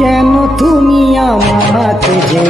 কেন তুমি আমাকে যে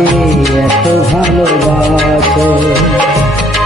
এত ভালোবাসো?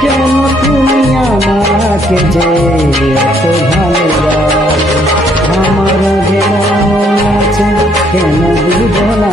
কেন তুমি আমাকে যে এত ভালোবাসো? আমার যে মন আছে, কেন বুঝব না?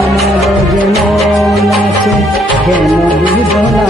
আমার যে মন আছে, কেন বুঝব না?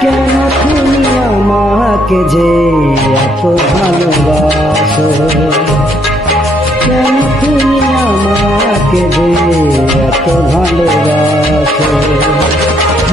কেন তুমি আমাকে যে এত ভালোবাসো? আমাকে যে এত ভালোবাসো,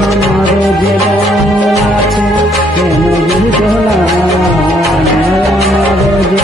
আমার আছে, কেন আমার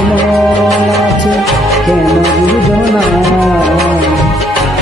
মন আছে, কেন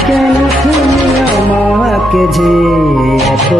কেন তুমি আমাকে যে এত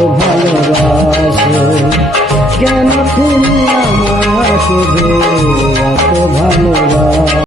কেন তুমি আমাকে যে